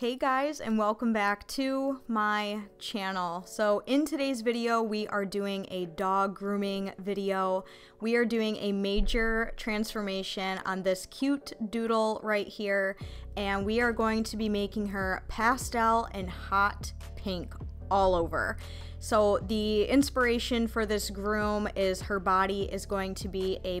Hey guys and welcome back to my channel. So in today's video we are doing a dog grooming video. We are doing a major transformation on this cute doodle right here and we are going to be making her pastel and hot pink all over. So the inspiration for this groom is her body is going to be a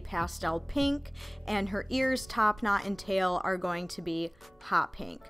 pastel pink and her ears, top knot, and tail are going to be hot pink.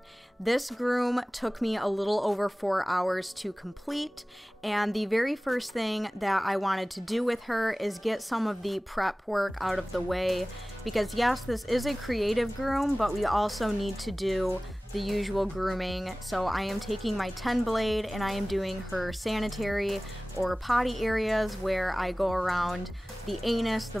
This groom took me a little over four hours to complete, and the very first thing that I wanted to do with her is get some of the prep work out of the way because, yes, this is a creative groom, but we also need to do the usual grooming. So I am taking my 10 blade and I am doing her sanitary or potty areas where I go around the anus, the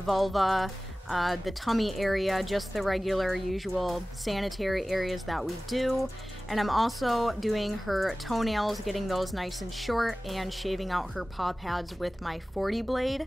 vulva, uh, the tummy area, just the regular usual sanitary areas that we do. And I'm also doing her toenails, getting those nice and short and shaving out her paw pads with my 40 blade.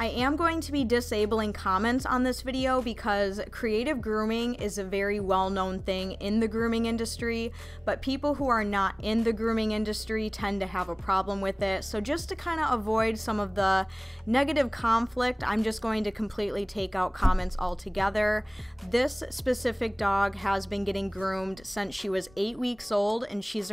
I am going to be disabling comments on this video because creative grooming is a very well-known thing in the grooming industry, but people who are not in the grooming industry tend to have a problem with it. So just to kind of avoid some of the negative conflict, I'm just going to completely take out comments altogether. This specific dog has been getting groomed since she was eight weeks old and she's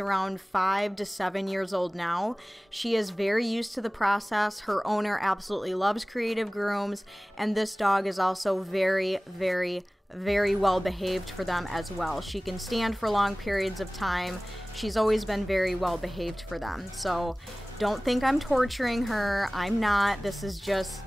around five to seven years old now. She is very used to the process. Her owner absolutely loves creative grooms, and this dog is also very, very, very well behaved for them as well. She can stand for long periods of time. She's always been very well behaved for them. So don't think I'm torturing her. I'm not. This is just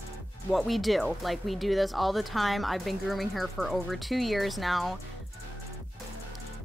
what we do. Like, we do this all the time. I've been grooming her for over two years now.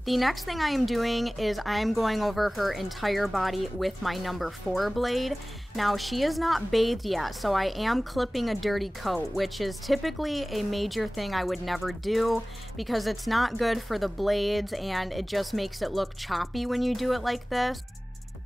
The next thing I am doing is I'm going over her entire body with my number 4 blade. Now she is not bathed yet, so I am clipping a dirty coat, which is typically a major thing I would never do because it's not good for the blades and it just makes it look choppy when you do it like this.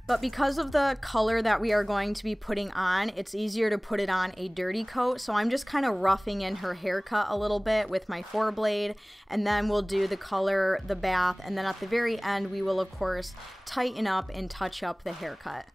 But because of the color that we are going to be putting on, it's easier to put it on a dirty coat. So I'm just kind of roughing in her haircut a little bit with my four blade. And then we'll do the color, the bath. And then at the very end, we will of course tighten up and touch up the haircut.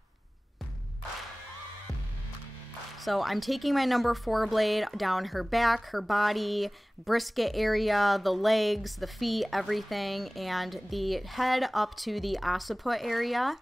So I'm taking my number four blade down her back, her body, brisket area, the legs, the feet, everything, and the head up to the occiput area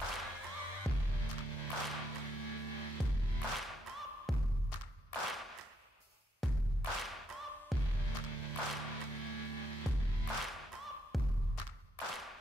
you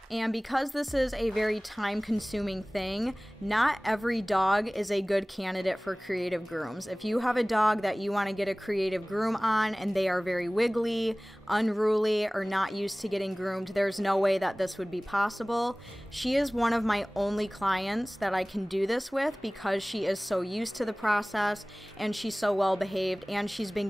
And because this is a very time consuming thing, not every dog is a good candidate for creative grooms. If you have a dog that you want to get a creative groom on and they are very wiggly, unruly, or not used to getting groomed, there's no way that this would be possible. She is one of my only clients that I can do this with because she is so used to the process and she's so well behaved and she's been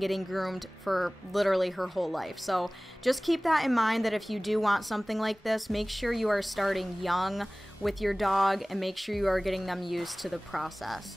getting groomed for literally her whole life. So just keep that in mind that if you do want something like this, make sure you are starting young with your dog and make sure you are getting them used to the process.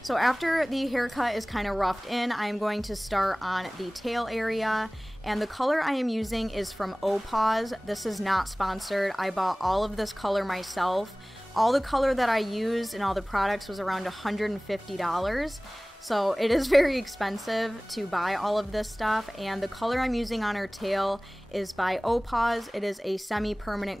So after the haircut is kind of roughed in, I'm going to start on the tail area. And the color I am using is from OPAWZ. This is not sponsored. I bought all of this color myself. All the color that I used and all the products was around $150. So it is very expensive to buy all of this stuff. And the color I'm using on her tail is by OPAWZ. It is a semi-permanent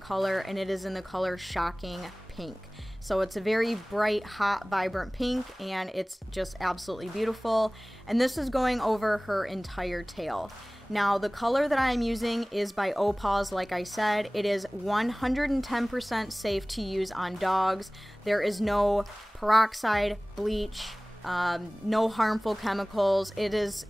color and it is in the color Shocking Pink. So it's a very bright, hot, vibrant pink, and it's just absolutely beautiful. And this is going over her entire tail. Now, the color that I am using is by OPAWZ, like I said. It is 110% safe to use on dogs. There is no peroxide, bleach, um, no harmful chemicals. It is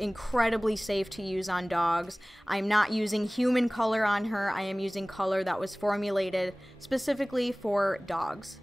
incredibly safe to use on dogs. I'm not using human color on her. I am using color that was formulated specifically for dogs.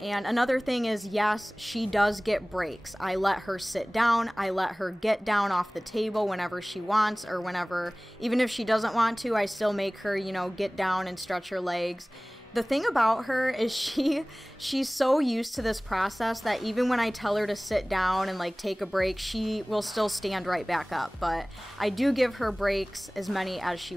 And another thing is, yes, she does get breaks. I let her sit down. I let her get down off the table whenever she wants or whenever, even if she doesn't want to, I still make her, you know, get down and stretch her legs the thing about her is she she's so used to this process that even when I tell her to sit down and like take a break, she will still stand right back up. But I do give her breaks as many as she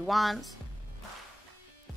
wants.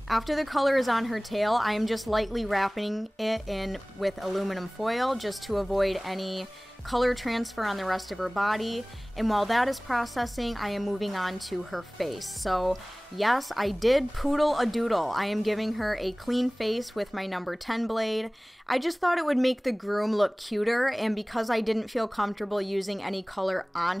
After the color is on her tail, I am just lightly wrapping it in with aluminum foil just to avoid any color transfer on the rest of her body. And while that is processing, I am moving on to her face. So yes, I did poodle a doodle. I am giving her a clean face with my number 10 blade. I just thought it would make the groom look cuter. And because I didn't feel comfortable using any color on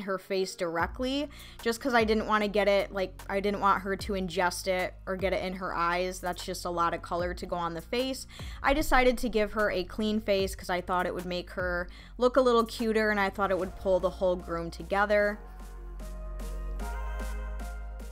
her face directly, just because I didn't want to get it, like I didn't want her to ingest it or get it in her eyes. That's just a lot of color to go on the face. I decided to give her a clean face because I thought it would make her look a little cuter and I thought it would pull the whole groom together.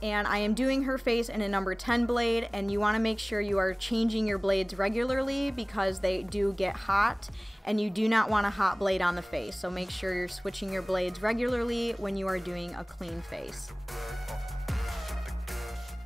And I am doing her face in a number 10 blade and you want to make sure you are changing your blades regularly because they do get hot and you do not want a hot blade on the face. So make sure you're switching your blades regularly when you are doing a clean face.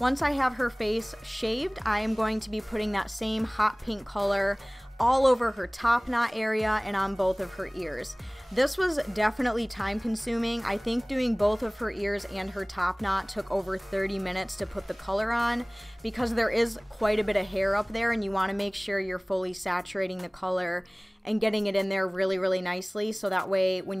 Once I have her face shaved, I am going to be putting that same hot pink color all over her top knot area and on both of her ears. This was definitely time consuming. I think doing both of her ears and her top knot took over 30 minutes to put the color on because there is quite a bit of hair up there and you want to make sure you're fully saturating the color and getting it in there really, really nicely so that way when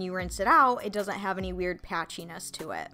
you rinse it out, it doesn't have any weird patchiness to it.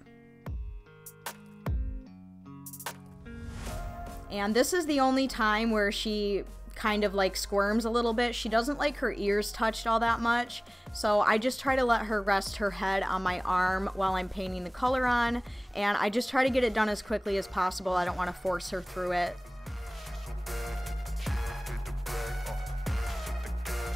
And this is the only time where she kind of like squirms a little bit. She doesn't like her ears touched all that much. So I just try to let her rest her head on my arm while I'm painting the color on. And I just try to get it done as quickly as possible. I don't want to force her through it.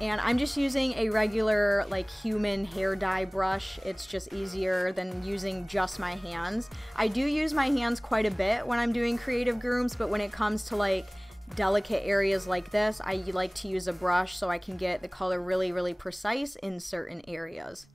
And I'm just using a regular like human hair dye brush. It's just easier than using just my hands. I do use my hands quite a bit when I'm doing creative grooms, but when it comes to like delicate areas like this, I like to use a brush so I can get the color really, really precise in certain areas.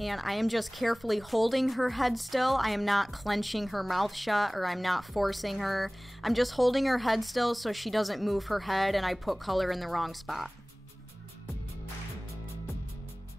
And I am just carefully holding her head still. I am not clenching her mouth shut or I'm not forcing her. I'm just holding her head still so she doesn't move her head and I put color in the wrong spot.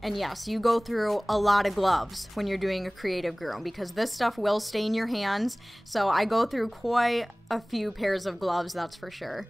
And yes, you go through a lot of gloves when you're doing a creative groom because this stuff will stain your hands. So I go through quite a few pairs of gloves, that's for sure.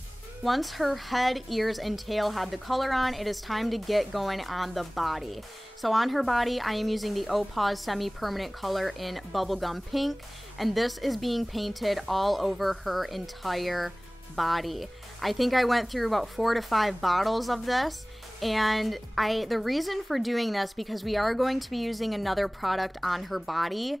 Once her head, ears, and tail had the color on, it is time to get going on the body. So on her body, I am using the OPAWZ semi-permanent color in bubblegum pink, and this is being painted all over her entire body. I think I went through about four to five bottles of this and I the reason for doing this because we are going to be using another product on her body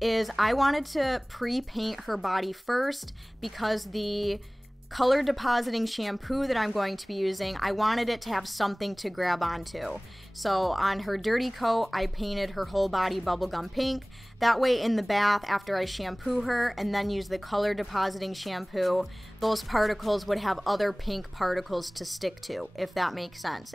is I wanted to pre-paint her body first because the color depositing shampoo that I'm going to be using, I wanted it to have something to grab onto. So on her dirty coat, I painted her whole body bubblegum pink. That way in the bath, after I shampoo her and then use the color depositing shampoo, those particles would have other pink particles to stick to, if that makes sense.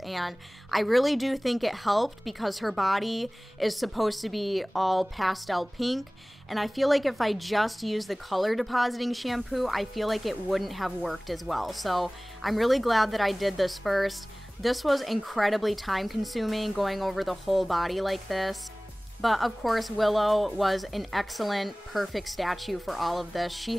And I really do think it helped because her body is supposed to be all pastel pink. And I feel like if I just use the color depositing shampoo, I feel like it wouldn't have worked as well. So I'm really glad that I did this first. This was incredibly time consuming going over the whole body like this. But of course, Willow was an excellent, perfect statue for all of this. She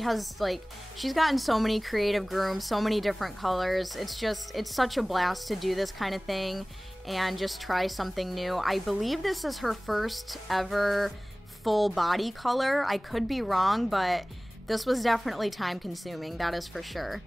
has, like, she's gotten so many creative grooms, so many different colors. It's just, it's such a blast to do this kind of thing and just try something new. I believe this is her first ever full body color. I could be wrong, but this was definitely time consuming, that is for sure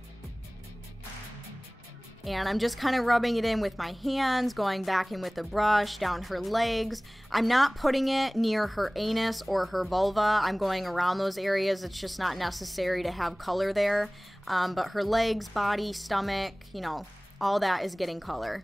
and I'm just kind of rubbing it in with my hands, going back in with the brush down her legs. I'm not putting it near her anus or her vulva. I'm going around those areas. It's just not necessary to have color there. Um, but her legs, body, stomach, you know, all that is getting color.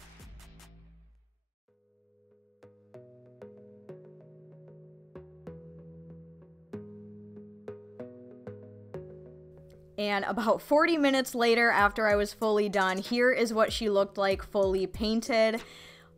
And about 40 minutes later, after I was fully done, here is what she looked like fully painted.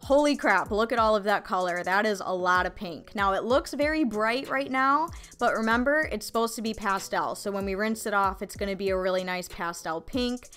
Holy crap, look at all of that color. That is a lot of pink. Now it looks very bright right now, but remember it's supposed to be pastel. So when we rinse it off, it's gonna be a really nice pastel pink.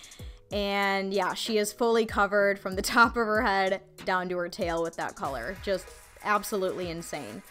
And yeah, she is fully covered from the top of her head down to her tail with that color. Just absolutely insane.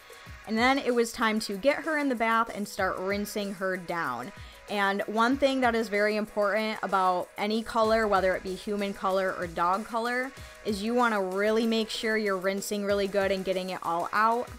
And then it was time to get her in the bath and start rinsing her down. And one thing that is very important about any color, whether it be human color or dog color, is you want to really make sure you're rinsing really good and getting it all out.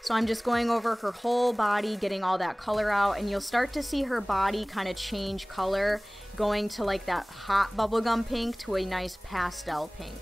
So I'm just going over her whole body, getting all that color out, and you'll start to see her body kind of change color, going to like that hot bubblegum pink to a nice pastel pink.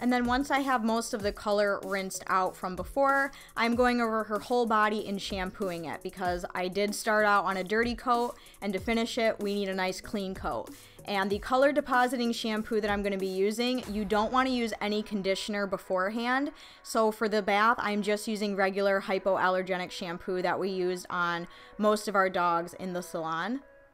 And then once I have most of the color rinsed out from before, I'm going over her whole body and shampooing it because I did start out on a dirty coat and to finish it, we need a nice clean coat. And the color depositing shampoo that I'm going to be using, you don't want to use any conditioner beforehand. So for the bath, I'm just using regular hypoallergenic shampoo that we used on most of our dogs in the salon.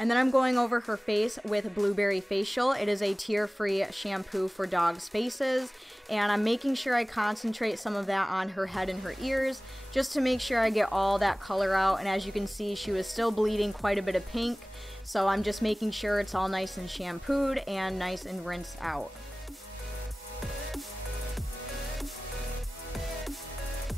And then I'm going over her face with Blueberry Facial. It is a tear-free shampoo for dogs' faces. And I'm making sure I concentrate some of that on her head and her ears, just to make sure I get all that color out. And as you can see, she was still bleeding quite a bit of pink. So I'm just making sure it's all nice and shampooed and nice and rinsed out.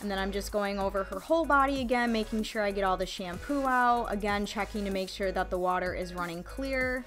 And then I'm just going over her whole body again, making sure I get all the shampoo out. Again, checking to make sure that the water is running clear.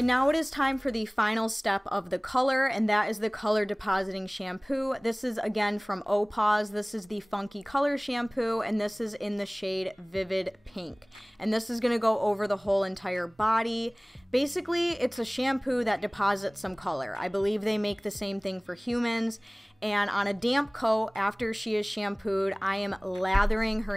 And now it is time for the final step of the color, and that is the color depositing shampoo. This is again from OPAWZ. This is the Funky Color Shampoo, and this is in the shade Vivid Pink. And this is to go over the whole entire body. Basically, it's a shampoo that deposits some color. I believe they make the same thing for humans, and on a damp coat, after she is shampooed, I am lathering her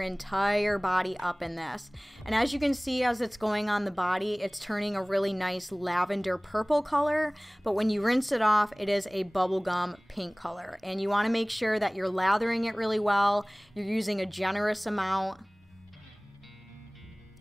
entire body up in this. And as you can see, as it's going on the body, it's turning a really nice lavender purple color. But when you rinse it off, it is a bubblegum pink color. And you want to make sure that you're lathering it really well. You're using a generous amount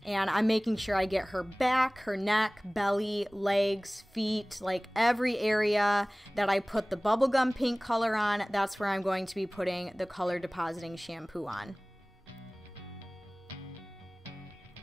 and I'm making sure I get her back, her neck, belly, legs, feet, like every area that I put the bubblegum pink color on, that's where I'm going to be putting the color depositing shampoo on.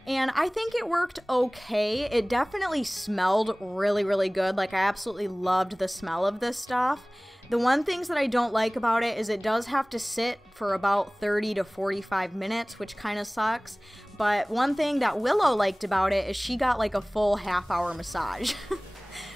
And I think it worked okay. It definitely smelled really, really good. Like, I absolutely loved the smell of this stuff. The one things that I don't like about it is it does have to sit for about 30 to 45 minutes, which kind of sucks. But one thing that Willow liked about it is she got like a full half hour massage.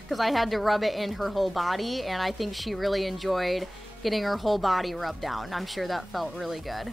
Because I had to rub it in her whole body, and I think she really enjoyed getting her whole body rubbed down. I'm sure that felt really good.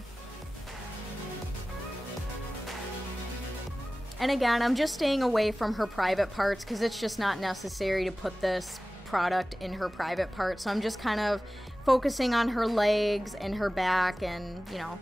And again, I'm just staying away from her private parts because it's just not necessary to put this product in her private part. So I'm just kind of focusing on her legs and her back and, you know,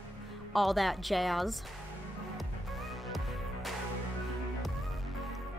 all that jazz.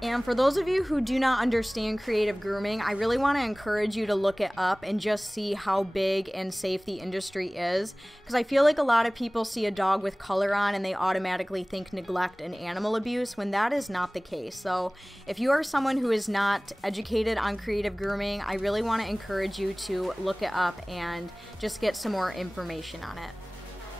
And for those of you who do not understand creative grooming, I really want to encourage you to look it up and just see how big and safe the industry is. Because I feel like a lot of people see a dog with color on and they automatically think neglect and animal abuse when that is not the case. So if you are someone who is not educated on creative grooming, I really want to encourage you to look it up and just get some more information on it.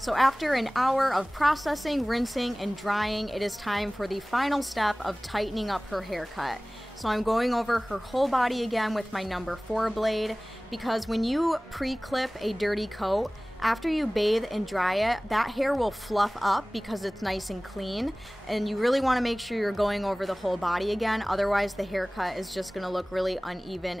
So after an hour of processing, rinsing, and drying, it is time for the final step of tightening up her haircut. So I'm going over her whole body again with my number 4 blade because when you pre-clip a dirty coat, after you bathe and dry it, that hair will fluff up because it's nice and clean. And you really want to make sure you're going over the whole body again, otherwise the haircut is just going to look really uneven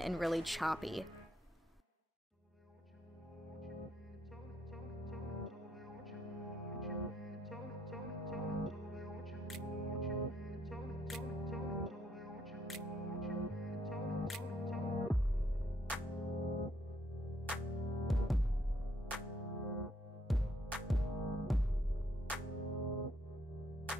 and really choppy.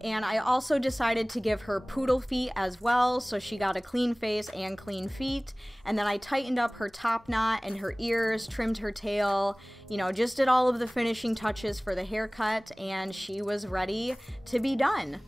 And I also decided to give her poodle feet as well, so she got a clean face and clean feet. And then I tightened up her top knot and her ears, trimmed her tail, you know, just did all of the finishing touches for the haircut, and she was ready to be done.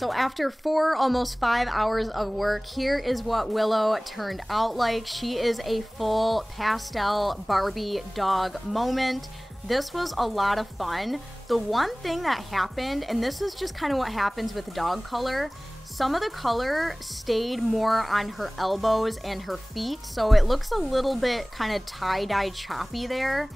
So after four, almost five hours of work, here is what Willow turned out like. She is a full pastel Barbie dog moment. This was a lot of fun. The one thing that happened, and this is just kind of what happens with dog color, some of the color stayed more on her elbows and her feet, so it looks a little bit kind of tie-dye choppy there.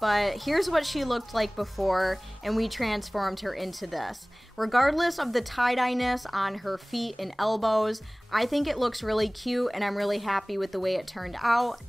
But here's what she looked like before, and we transformed her into this. Regardless of the tie-dye-ness on her feet and elbows, I think it looks really cute, and I'm really happy with the way it turned out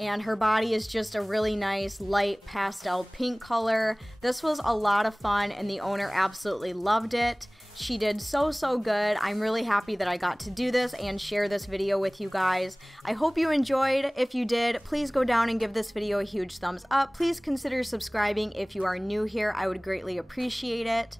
and her body is just a really nice light pastel pink color. This was a lot of fun and the owner absolutely loved it. She did so, so good. I'm really happy that I got to do this and share this video with you guys. I hope you enjoyed. If you did, please go down and give this video a huge thumbs up. Please consider subscribing if you are new here. I would greatly appreciate it.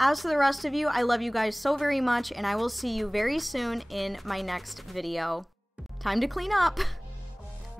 As for the rest of you, I love you guys so very much, and I will see you very soon in my next video. Time to clean up!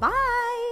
Bye!